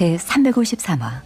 제 353화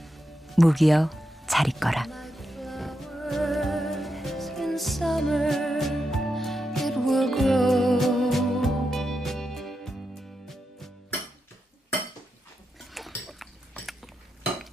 무기여 잘 있거라.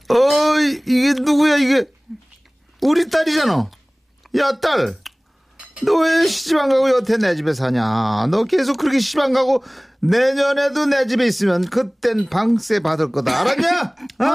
어이 이게 누구야 이게? 우리 딸이잖아. 야 딸 너 왜 시집 안 가고 여태 내 집에 사냐? 너 계속 그렇게 시집 안 가고 내년에도 내 집에 있으면 그땐 방세 받을 거다. 알았냐? 어?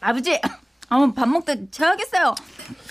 아버지, 어, 밥 먹다 자야겠어요.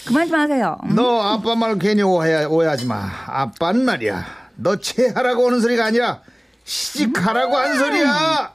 그만 좀 하세요. 너 아빠 말 괜히 오해, 오해하지 마. 아빠는 말이야. 너 체하라고 오는 소리가 아니라 시집가라고 한 소리야.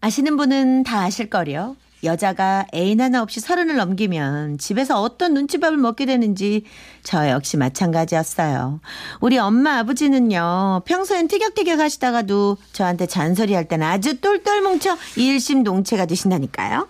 아시는 분은 다 아실 거요. 여자가 애인 하나 없이 서른을 넘기면 집에서 어떤 눈치밥을 먹게 되는지 저 역시 마찬가지였어요. 우리 엄마 아버지는요, 평소엔 티격태격 하시다가도 저한테 잔소리 할 때는 아주 똘똘 뭉쳐 일심동체가 되신다니까요.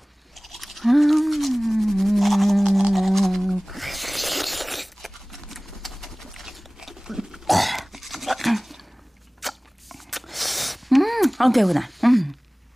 아, 배구나. 음.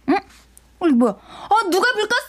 음? 어, 이거 뭐야? 어, 누가 불 껐어?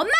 엄마!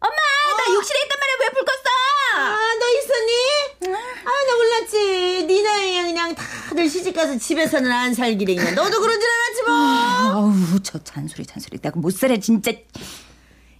엄마! 나 욕실에 있단 말이야. 왜 불 껐어? 아, 너 있었니? 아, 나 몰랐지. 니나야 그냥 다들 시집가서 집에서는 안 살기래. 그냥 너도 그런 줄 알았지 뭐. 아우, 저 잔소리, 잔소리. 내가 못 살아, 진짜.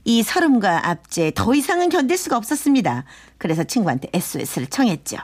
이 서름과 압제 더 이상은 견딜 수가 없었습니다. 그래서 친구한테 SOS를 청했죠.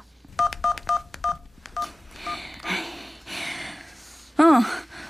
어,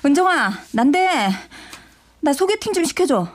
은정아, 난데, 나 소개팅 좀 시켜줘.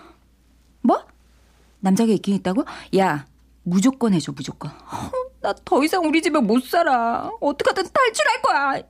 뭐? 남자가 있긴 있다고? 야, 무조건 해줘, 무조건. 어, 나더 이상 우리 집에 못 살아. 어떡하든 탈출할 거야.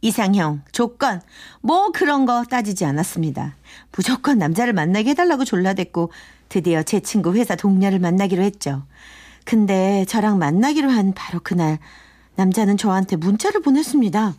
이상형, 조건, 뭐 그런 거 따지지 않았습니다. 무조건 남자를 만나게 해달라고 졸라댔고 드디어 제 친구 회사 동료를 만나기로 했죠. 근데 저랑 만나기로 한 바로 그날 남자는 저한테 문자를 보냈습니다.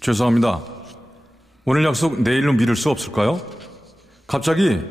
죄송합니다. 오늘 약속 내일로 미룰 수 없을까요? 갑자기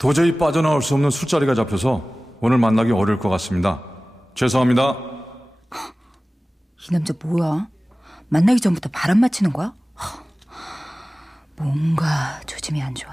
도저히 빠져나올 수 없는 술자리가 잡혀서 오늘 만나기 어려울 것 같습니다. 죄송합니다. 이 남자 뭐야? 만나기 전부터 바람 맞히는 거야? 하, 뭔가 조짐이 안 좋아.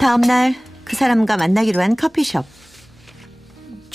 다음 날 그 사람과 만나기로 한 커피숍.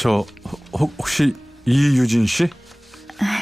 저 혹, 혹시 이유진 씨?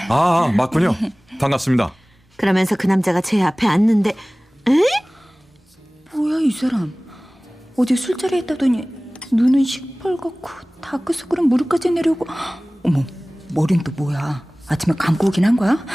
아, 맞군요. 반갑습니다. 그러면서 그 남자가 제 앞에 앉는데 에? 뭐야 이 사람? 어제 술자리에 있다더니 눈은 시뻘겋고 다크서클은 무릎까지 내려오고 어머 머리는 또 뭐야? 아침에 감고 오긴 한 거야?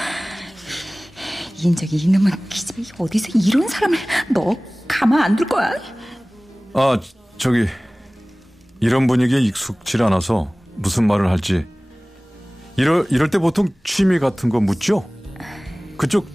이인적이 이놈은 기집애 어디서 이런 사람을 너 가만 안 둘 거야? 아, 저기 이런 분위기에 익숙치 않아서 무슨 말을 할지 이럴 이럴 때 보통 취미 같은 거 묻죠? 그쪽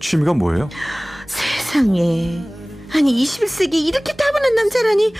취미가 뭐예요? 세상에 아니 21세기 이렇게 따분한 남자라니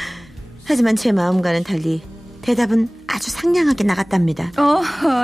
하지만 제 마음과는 달리 대답은 아주 상냥하게 나갔답니다. 어,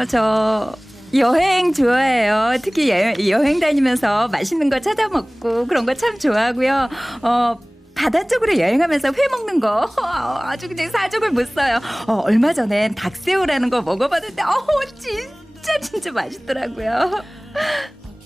저 여행 좋아해요. 특히 여, 여행 다니면서 맛있는 거 찾아 먹고 그런 거 참 좋아하고요. 어, 바다 쪽으로 여행하면서 회 먹는 거 어, 아주 그냥 사족을 못 써요. 어, 얼마 전엔 닭새우라는 거 먹어봤는데 어, 진짜 진짜 맛있더라고요.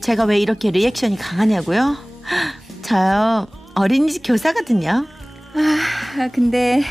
제가 왜 이렇게 리액션이 강하냐고요? 저요 어린이집 교사거든요. 아, 근데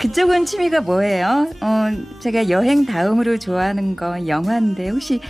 그쪽은 취미가 뭐예요? 어, 제가 여행 다음으로 좋아하는 건 영화인데 혹시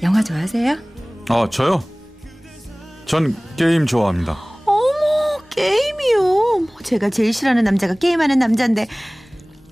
영화 좋아하세요? 아, 저요? 전 게임 좋아합니다. 게임이요. 뭐 제가 제일 싫어하는 남자가 게임하는 남자인데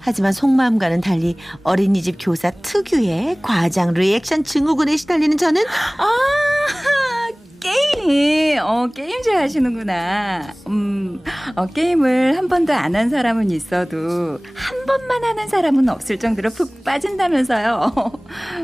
하지만 속마음과는 달리 어린이집 교사 특유의 과장 리액션 증후군에 시달리는 저는 아 게임 어 게임 좋아하시는구나 음 게임 어, 게임을 한 번도 안 한 사람은 있어도 한 번만 하는 사람은 없을 정도로 푹 빠진다면서요.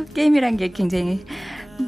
게임이란 게 굉장히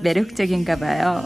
매력적인가 봐요.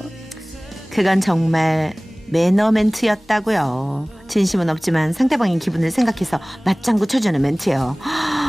그건 정말 매너 멘트였다고요. 진심은 없지만 상대방의 기분을 생각해서 맞장구 쳐주는 멘트요.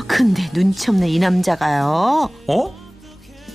근데 눈치 없는 이 남자가요. 어?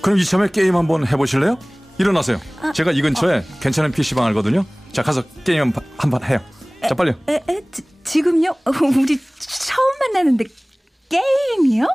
그럼 이참에 게임 한번 해보실래요? 일어나세요. 제가 이 근처에 괜찮은 PC방 알거든요. 자, 가서 게임 한 판- 한판 해요. 자, 빨리요. 에, 에, 지, 지금요? 어, 우리 처음 만나는데 게임이요?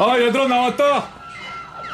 아, 얘들아, 나왔다.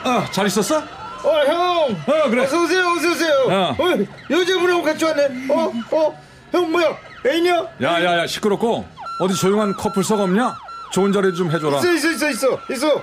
아, 잘 있었어? 어, 형! 어, 그래. 어서 오세요, 어서 오세요. 어. 어, 여자분하고 같이 왔네. 어, 어, 형, 뭐야? 애인이야? 야, 야, 야, 시끄럽고. 어디 조용한 커플석 없냐? 좋은 자리 좀 해줘라. 있어, 있어, 있어, 있어. 있어.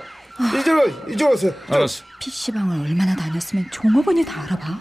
이쪽으로, 이쪽으로 오세요. 저, 알았어. PC방을 얼마나 다녔으면 종업원이 다 알아봐?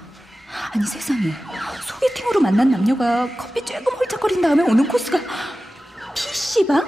아니 세상에 소개팅으로 만난 남녀가 커피 조금 홀짝거린 다음에 오는 코스가 PC방?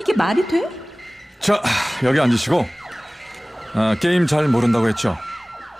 이게 말이 돼? 자, 여기 앉으시고. 아, 게임 잘 모른다고 했죠?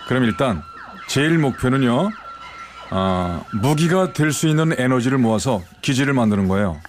그럼 일단, 제일 목표는요, 아, 무기가 될 수 있는 에너지를 모아서 기지를 만드는 거예요.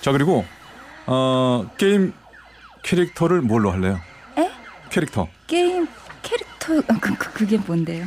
자, 그리고, 어, 게임 캐릭터를 뭘로 할래요? 에? 캐릭터. 게임 캐릭터 어, 그, 그, 그게 뭔데요?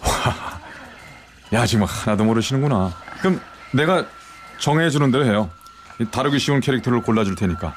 야, 지금 하나도 모르시는구나. 그럼 내가 정해주는 대로 해요. 이 다루기 쉬운 캐릭터를 골라줄 테니까.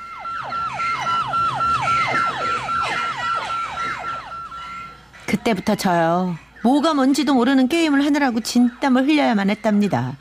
그때부터 저요. 뭐가 뭔지도 모르는 게임을 하느라고 진땀을 흘려야만 했답니다.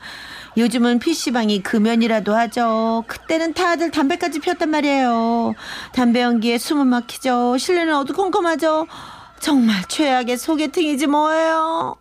요즘은 PC방이 금연이라도 하죠. 그때는 다들 담배까지 피웠단 말이에요. 담배 연기에 숨은 막히죠. 실내는 어두컴컴하죠. 정말 최악의 소개팅이지 뭐예요.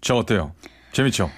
자, 어때요? 재밌죠?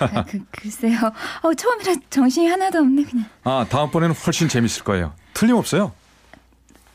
아, 그, 글쎄요 어, 처음이라 정신이 하나도 없네 그냥 아, 다음번에는 훨씬 재밌을 거예요. 틀림없어요.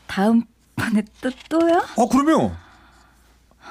다음 번에 또 또요? 어, 그럼요.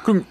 그럼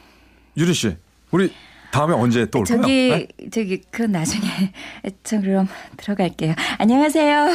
유린 씨, 우리 다음에 언제 또 올까요? 저기 네? 저기 그 나중에 저 그럼 들어갈게요 안녕하세요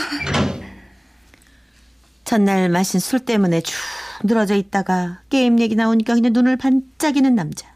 전날 마신 술 때문에 쭉 늘어져 있다가 게임 얘기 나오니까 그냥 눈을 반짝이는 남자.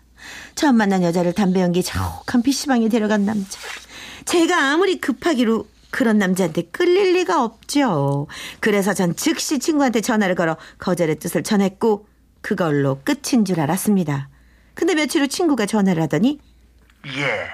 처음 만난 여자를 담배 연기 자욱한 PC방에 데려간 남자. 제가 아무리 급하기로 그런 남자한테 끌릴 리가 없죠. 그래서 전 즉시 친구한테 전화를 걸어 거절의 뜻을 전했고 그걸로 끝인 줄 알았습니다. 근데 며칠 후 친구가 전화를 하더니 예.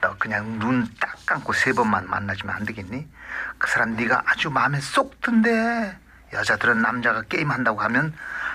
너 그냥 눈 딱 감고 세 번만 만나주면 안 되겠니? 그 사람 네가 아주 마음에 쏙 든대. 여자들은 남자가 게임한다고 하면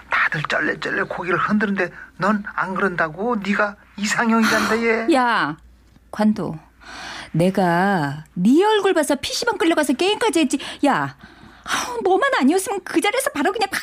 다들 쩔레쩔레 고개를 흔드는데 넌 안 그런다고? 네가 이상형이란다 얘. 야 관도 내가 네 얼굴 봐서 PC방 끌려가서 게임까지 했지 야 아우, 너만 아니었으면 그 자리에서 바로 그냥 팍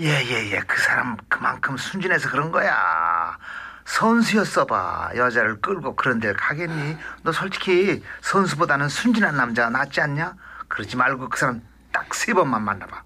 예 예 예. 그 사람 그만큼 순진해서 그런 거야. 선수였어 봐. 여자를 끌고 그런 데를 가겠니? 너 솔직히 선수보다는 순진한 남자가 낫지 않냐? 그러지 말고 그 사람 딱 세 번만 만나봐.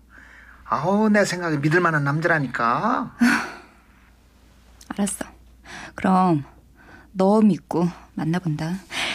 아우 내 생각에 믿을 만한 남자라니까. 알았어 그럼 너 믿고 만나본다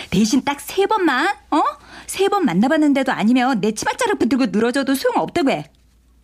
대신 딱 세 번만 어? 세 번 만나봤는데도 아니면 내 치맛자락 붙들고 늘어져도 소용없다고 해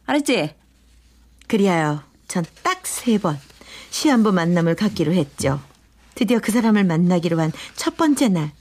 알았지? 그리하여 전 딱 세 번 시한부 만남을 갖기로 했죠. 드디어 그 사람을 만나기로 한 첫 번째 날.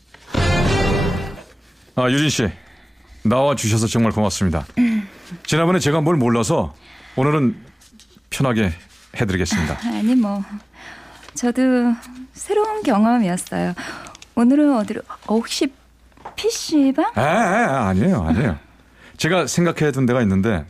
아, 유진 씨. 나와 주셔서 정말 고맙습니다. 지난번에 제가 뭘 몰라서 오늘은 편하게 해드리겠습니다. 아니 뭐 저도 새로운 경험이었어요. 오늘은 어디로 어, 혹시 PC방? 아, 아, 아니에요, 아니에요. 제가 생각해 둔 데가 있는데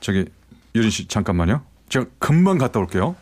저기 유진 씨 잠깐만요. 제가 금방 갔다 올게요.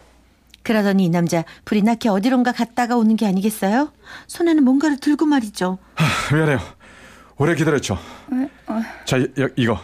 그러더니 이 남자 불이 나게 어디론가 갔다가 오는 게 아니겠어요? 손에는 뭔가를 들고 말이죠. 하, 미안해요. 오래 기다렸죠. 자, 이, 이- 이거.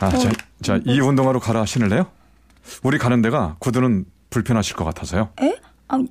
아, 자, 자, 이 운동화로 갈아 신을래요? 우리 가는 데가 구두는 불편하실 것 같아서요. 에? 아, 우-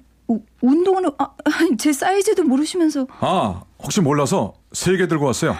운동을 아, 아니, 제 사이즈도 모르시면서 아, 혹시 몰라서 세 개 들고 왔어요.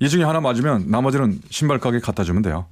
이 중에 하나 맞으면 나머지는 신발 가게 갖다 주면 돼요.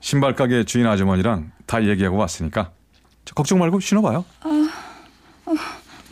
신발 가게 주인 아주머니랑 다 얘기하고 왔으니까 저 걱정 말고 신어봐요.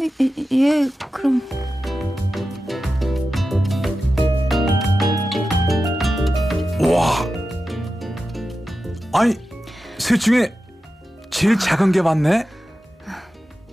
예, 예, 예 그럼 오, 와. 아니, 셋 중에 제일 작은 게 맞네?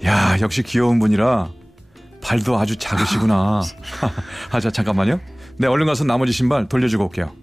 야, 역시 귀여운 분이라 발도 아주 작으시구나. 아, 자, 잠깐만요. 네, 얼른 가서 나머지 신발 돌려주고 올게요.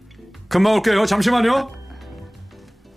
금방 올게요. 잠시만요.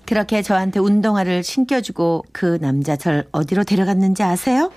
그렇게 저한테 운동화를 신겨주고 그 남자 절 어디로 데려갔는지 아세요?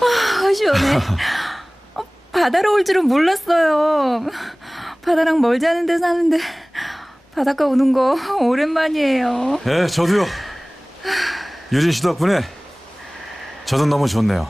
아, 시원해. 어, 바다로 올 줄은 몰랐어요. 바다랑 멀지 않은 데 사는데 바닷가 오는 거 오랜만이에요. 예, 저도요. 유진 씨 덕분에 저도 너무 좋네요.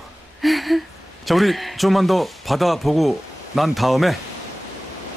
자, 우리 좀만 더 바다 보고 난 다음에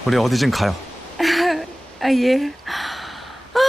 우리 어디 좀 가요. 아, 예. 아,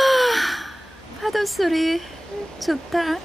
파도 소리 좋다.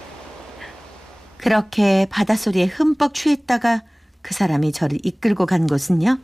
그렇게 바닷소리에 흠뻑 취했다가 그 사람이 저를 이끌고 간 곳은요?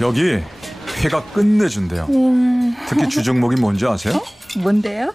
여기 회가 끝내준대요. 특히 주종목이 뭔지 아세요? 뭔데요?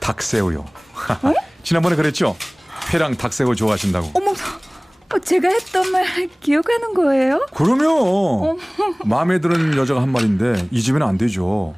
닭새우요. 지난번에 그랬죠? 회랑 닭새우 좋아하신다고. 어머, 어, 제가 했던 말 기억하는 거예요? 그러면 마음에 드는 여자가 한 말인데 이 집에는 안 되죠.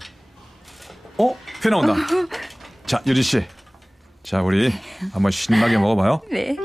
어? 회 나온다. 자, 유리 씨. 자, 우리 한번 신나게 먹어봐요. 네.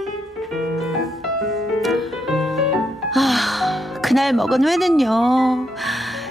그날 먹은 회는요.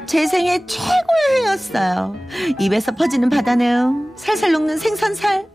제 생애 최고의 회였어요. 입에서 퍼지는 바다는 살살 녹는 생선살.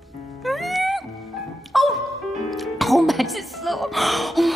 어우, 맛있어. 어머,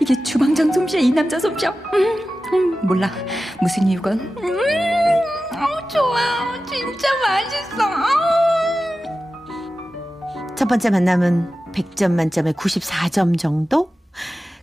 이게 주방장 솜씨야, 이 남자 솜씨야. 음, 음, 몰라. 무슨 이유건. 음, 어우, 좋아. 진짜 맛있어. 아우. 첫 번째 만남은 100점 만점에 94점 정도?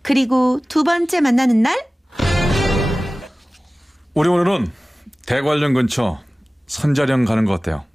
그리고 두 번째 만나는 날? 우리 오늘은 대관령 근처 선자령 가는 거 어때요?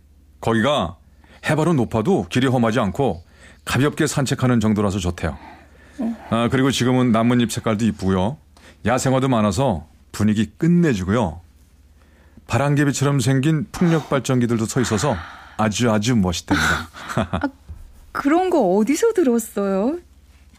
거기가 해발은 높아도 길이 험하지 않고 가볍게 산책하는 정도라서 좋대요. 아, 그리고 지금은 나뭇잎 색깔도 이쁘고요. 야생화도 많아서 분위기 끝내주고요. 바람개비처럼 생긴 풍력 발전기들도 서 있어서 아주 아주 멋있답니다. 그런 거 어디서 들었어요?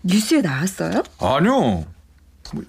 뉴스에 나왔어요? 아니요.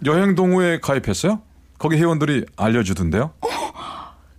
여행 동호회 가입했어요? 거기 회원들이 알려주던데요.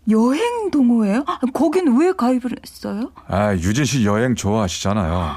여행 동호회요? 아, 거긴 왜 가입을 했어요? 아, 유진 씨 여행 좋아하시잖아요.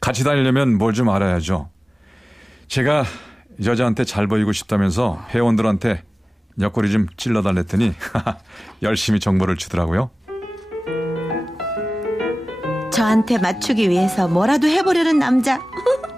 같이 다니려면 뭘 좀 알아야죠. 제가 여자한테 잘 보이고 싶다면서 회원들한테 옆구리 좀 찔러달랬더니 열심히 정보를 주더라고요. 저한테 맞추기 위해서 뭐라도 해보려는 남자.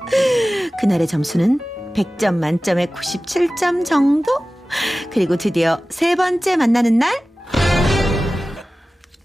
그날의 점수는 100점 만점에 97점 정도? 그리고 드디어 세 번째 만나는 날?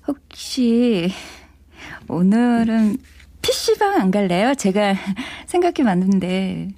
혹시 오늘은 PC방 안 갈래요? 제가 생각해 봤는데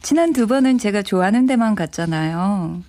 지난 두 번은 제가 좋아하는 데만 갔잖아요.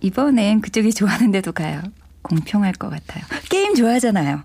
이번엔 그쪽이 좋아하는 데도 가요. 공평할 것 같아요. 게임 좋아하잖아요.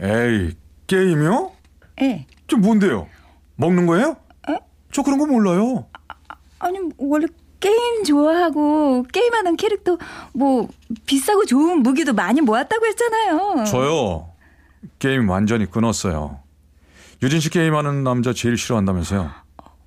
에이, 게임이요? 예. 저 뭔데요? 먹는 거예요? 저 그런 거 몰라요. 아니 원래 게임 좋아하고 게임하는 캐릭터 뭐 비싸고 좋은 무기도 많이 모았다고 했잖아요. 저요. 게임 완전히 끊었어요. 유진 씨 게임하는 남자 제일 싫어한다면서요.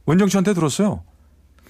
은정 씨한테 들었어요.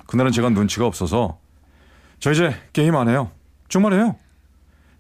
그날은 제가 눈치가 없어서 저 이제 게임 안 해요. 정말 해요.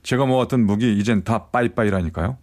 제가 모았던 무기 이젠 다 빠이빠이라니까요.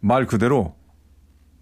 말 그대로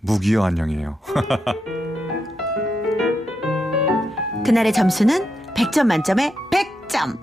무기여 안녕이에요. 그날의 점수는 100점 만점에 100점.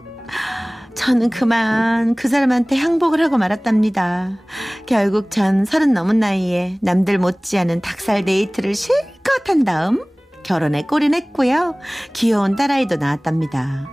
저는 그만 그 사람한테 항복을 하고 말았답니다. 결국 전 서른 넘은 나이에 남들 못지않은 닭살 데이트를 실컷 한 다음 결혼에 꼴이냈고요. 귀여운 딸아이도 낳았답니다.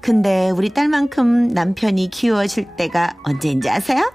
근데 우리 딸만큼 남편이 귀여워질 때가 언제인지 아세요?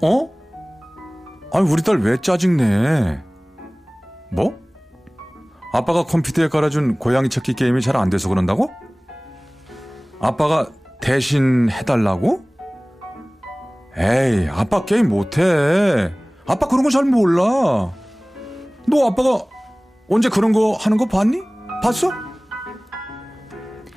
어? 아니 우리 딸 왜 짜증내? 뭐? 아빠가 컴퓨터에 깔아준 고양이 찾기 게임이 잘 안 돼서 그런다고? 아빠가 대신 해달라고? 에이, 아빠 게임 못해. 아빠 그런 거 잘 몰라. 너 아빠가 언제 그런 거 하는 거 봤니? 봤어?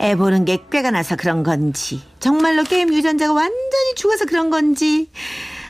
애 보는 게 꾀가 나서 그런 건지 정말로 게임 유전자가 완전히 죽어서 그런 건지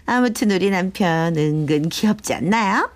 아무튼 우리 남편 은근 귀엽지 않나요?